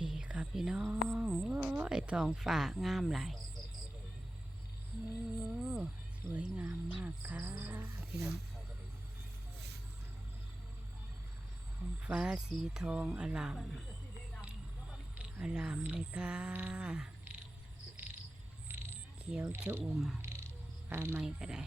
ดีค่ะพี่น้อง โอ้ยทองฟ้างามหลายโอ้สวยงามมากค่ะพี่น้องทองฟ้าสีทองอลามอลามเลยค่ะ เขียวจะอุ่มปลาไม้ก็ได้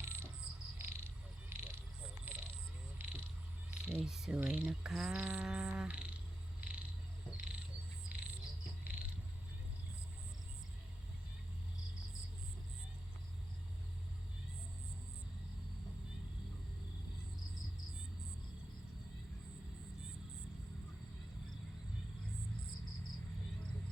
สวยๆนะคะ